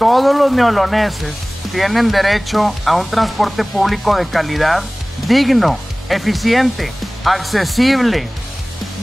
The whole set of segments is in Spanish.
Todos los neoloneses tienen derecho a un transporte público de calidad, digno, eficiente, accesible.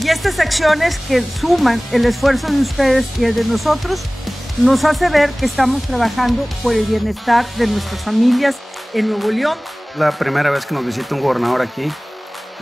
Y estas acciones que suman el esfuerzo de ustedes y el de nosotros nos hace ver que estamos trabajando por el bienestar de nuestras familias en Nuevo León. La primera vez que nos visita un gobernador aquí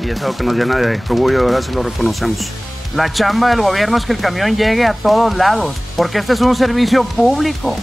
y es algo que nos llena de orgullo, de verdad se lo reconocemos. La chamba del gobierno es que el camión llegue a todos lados, porque este es un servicio público.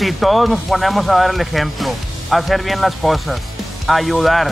Si todos nos ponemos a dar el ejemplo, a hacer bien las cosas, a ayudar,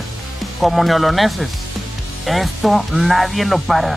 como neoloneses, esto nadie lo para.